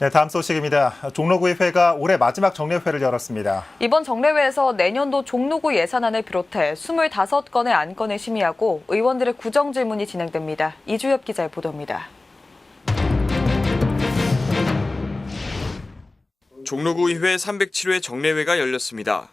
네, 다음 소식입니다. 종로구의회가 올해 마지막 정례회를 열었습니다. 이번 정례회에서 내년도 종로구 예산안을 비롯해 25건의 안건을 심의하고 의원들의 구정 질문이 진행됩니다. 이주엽 기자의 보도입니다. 종로구 의회 307회 정례회가 열렸습니다.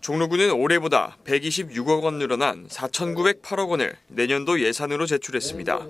종로구는 올해보다 126억 원 늘어난 4,908억 원을 내년도 예산으로 제출했습니다.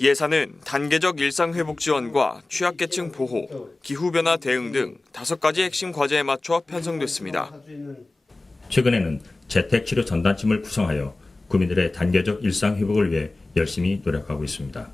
예산은 단계적 일상회복 지원과 취약계층 보호, 기후변화 대응 등 다섯 가지 핵심 과제에 맞춰 편성됐습니다. 최근에는 재택치료 전담팀을 구성하여 구민들의 단계적 일상 회복을 위해 열심히 노력하고 있습니다.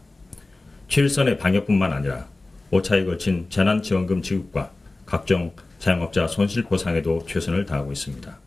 최일선의 방역뿐만 아니라 5차에 걸친 재난지원금 지급과 각종 자영업자 손실 보상에도 최선을 다하고 있습니다.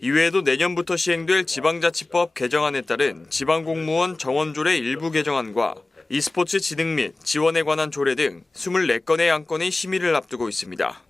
이외에도 내년부터 시행될 지방자치법 개정안에 따른 지방공무원 정원조례 일부 개정안과 e스포츠 진흥 및 지원에 관한 조례 등 24건의 안건의 심의를 앞두고 있습니다.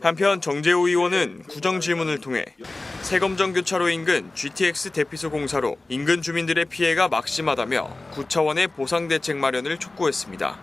한편 정재호 의원은 구정 질문을 통해 세검정 교차로 인근 GTX 대피소 공사로 인근 주민들의 피해가 막심하다며 9차원의 보상 대책 마련을 촉구했습니다.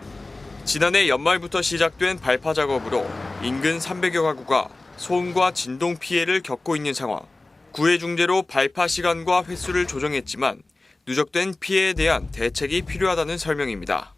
지난해 연말부터 시작된 발파 작업으로 인근 300여 가구가 소음과 진동 피해를 겪고 있는 상황. 구해 중재로 발파 시간과 횟수를 조정했지만 누적된 피해에 대한 대책이 필요하다는 설명입니다.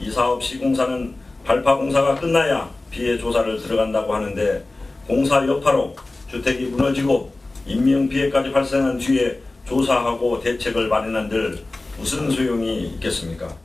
이 사업 시공사는 발파 공사가 끝나야 피해 조사를 들어간다고 하는데 공사 여파로 주택이 무너지고 인명 피해까지 발생한 뒤에 조사하고 대책을 마련한들 무슨 소용이 있겠습니까?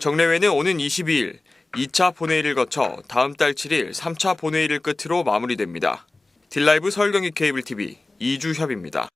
정례회는 오는 22일 2차 본회의를 거쳐 다음 달 7일 3차 본회의를 끝으로 마무리됩니다. 딜라이브 서울경기 케이블 TV 이주협입니다.